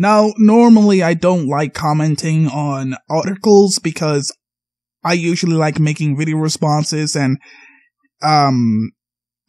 Now, normally I don't like commenting on articles because I usually like making video responses and, um,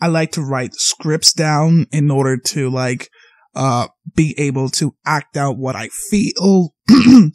I like to write scripts down in order to like, uh, be able to act out what I feel.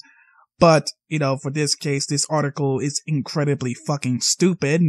but, you know, for this case, this article is incredibly fucking stupid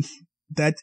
that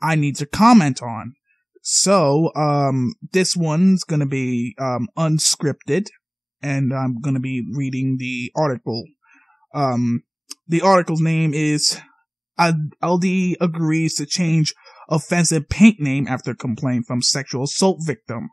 I need to comment on. So, um, this one's gonna be, um, unscripted and I'm to be reading the article. Um, the article's name is Aldi agrees to change offensive paint name after complaint from sexual assault victim.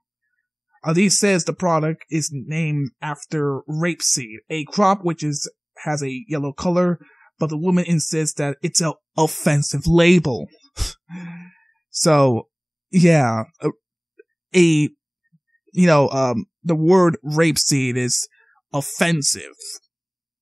Aldi says the product is named after rapeseed, a crop which is has a yellow color, but the woman insists that it's an offensive label. so, yeah, a, a you know, um, the word rapeseed is offensive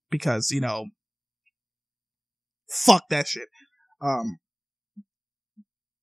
because, you know, fuck that shit. Um,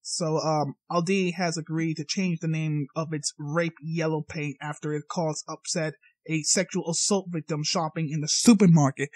so, um, Aldi has agreed to change the name of its rape yellow paint after it caused upset a sexual assault victim shopping in the supermarket.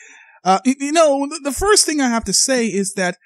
Uh, you know, the first thing I have to say is that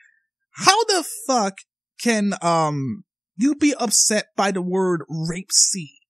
how the fuck can, um, you be upset by the word rape seed?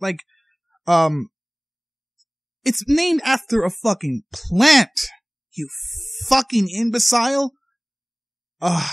Like, um, it's named after a fucking plant. You fucking imbecile. Ugh.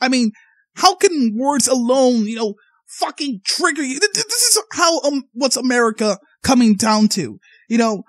I mean, how can words alone, you know, fucking trigger you? This is how, um, what's America coming down to? You know,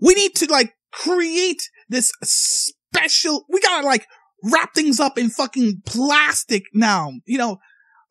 we need to like create this special, we gotta like wrap things up in fucking plastic now, you know,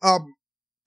um,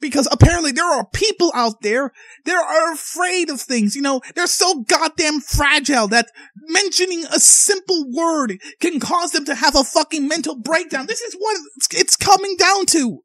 because apparently there are people out there that are afraid of things. You know, they're so goddamn fragile that mentioning a simple word can cause them to have a fucking mental breakdown. This is what it's coming down to.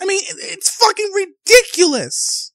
I mean, it's fucking ridiculous.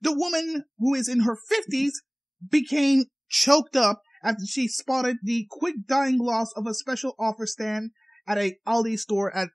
The woman who is in her fifties became choked up after she spotted the quick dying loss of a special offer stand at a Aldi store at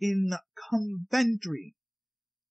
in Coventry.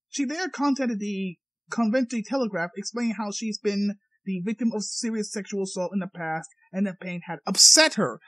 She there contacted the Coventry Telegraph explaining how she's been the victim of serious sexual assault in the past and that pain had upset her.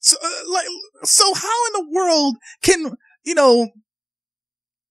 So, uh, like, so how in the world can, you know,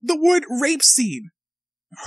the word rapeseed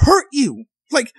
hurt you? Like,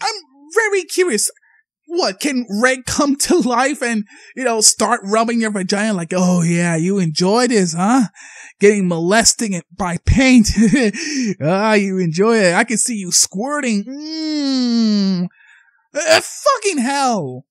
I'm very curious what can Red come to life and you know start rubbing your vagina like, oh yeah, you enjoy this, huh? Getting molesting by paint. ah, you enjoy it. I can see you squirting. Mmm. Uh, fucking hell.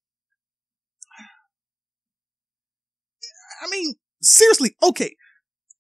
I mean, seriously, okay.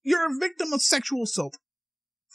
You're a victim of sexual assault.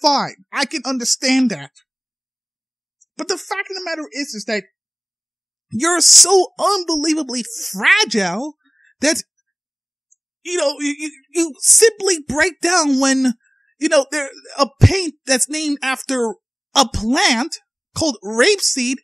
Fine. I can understand that. But the fact of the matter is, is that you're so unbelievably fragile that you know you, you simply break down when you know there a paint that's named after a plant called rapeseed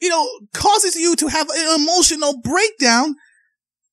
you know causes you to have an emotional breakdown.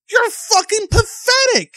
You're fucking pathetic.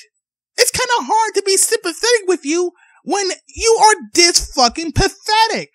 It's kind of hard to be sympathetic with you when you are this fucking pathetic.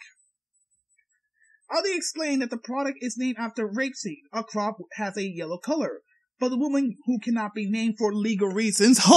Aldi explained that the product is named after rapeseed, a crop has a yellow color. But the woman who cannot be named for legal reasons.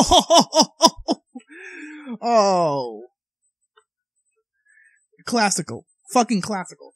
oh. Classical. Fucking classical.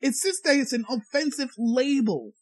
Insists that it's an offensive label.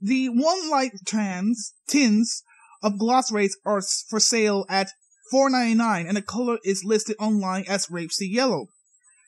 The one light trans tins of gloss rates are for sale at $4.99 and the color is listed online as rapeseed yellow.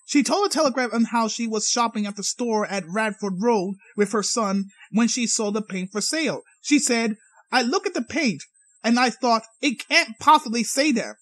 She told the Telegraph on how she was shopping at the store at Radford Road with her son when she saw the paint for sale. She said, I look at the paint and I thought, it can't possibly say that.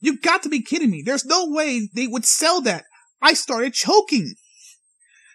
You've got to be kidding me. There's no way they would sell that. I started choking.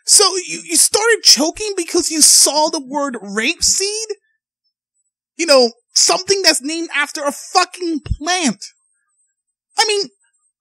So you, you started choking because you saw the word rapeseed? You know, something that's named after a fucking plant. I mean,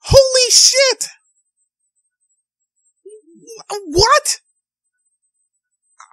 holy shit! What?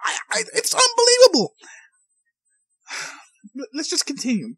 I, I, it's unbelievable. Let's just continue.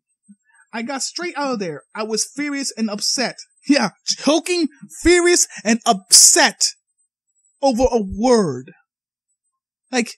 I got straight out of there. I was furious and upset. Yeah, choking, furious, and upset over a word. Like,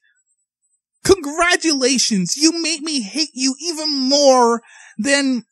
congratulations, you made me hate you even more than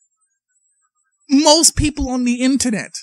most people on the internet.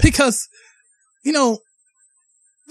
Because, you know,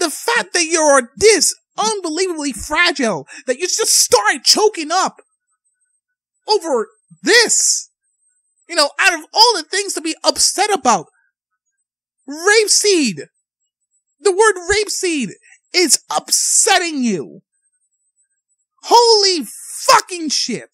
the fact that you're this unbelievably fragile, that you just started choking up over this, you know, out of all the things to be upset about, rapeseed, the word rapeseed is upsetting you. Holy fucking shit.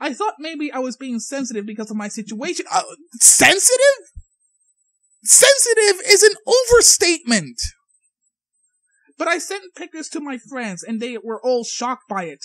I thought maybe I was being sensitive because of my situation. Uh, sensitive? Sensitive is an overstatement. But I sent pictures to my friends and they were all shocked by it.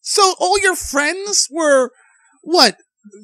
So all your friends were, what,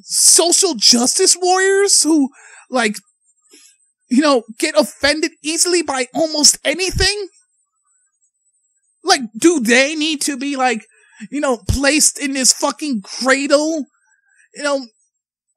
social justice warriors who, like, you know, get offended easily by almost anything? Like, do they need to be, like, you know, placed in this fucking cradle. You know,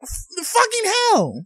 f- fucking hell.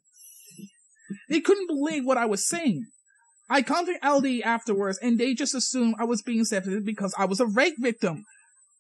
They couldn't believe what I was saying. I contacted Aldi afterwards and they just assumed I was being sensitive because I was a rape victim.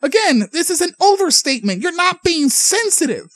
Again, this is an overstatement. You're not being sensitive.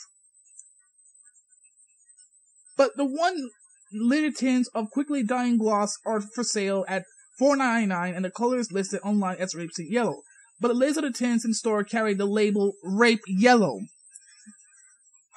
But the one liter tins of quickly dying gloss are for sale at $4.99 and the color is listed online as rapeseed yellow but the laser the tins in store carry the label Rape Yellow.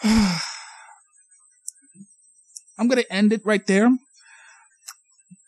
I'm gonna end it right there.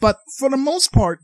But for the most part,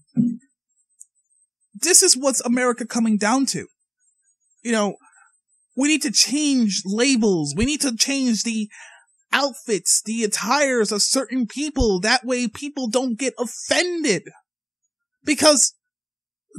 this is what's America coming down to. You know, we need to change labels. We need to change the outfits, the attires of certain people. That way people don't get offended. Because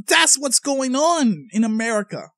that's what's going on in America.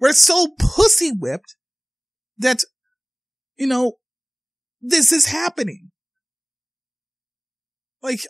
We're so pussy whipped that, you know, this is happening. Like,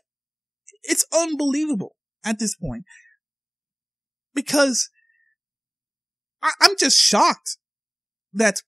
it's unbelievable at this point. Because I- I'm just shocked that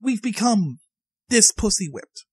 we've become this pussy whipped.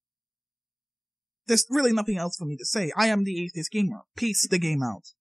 There's really nothing else for me to say. I am the atheist gamer. Peace the game out.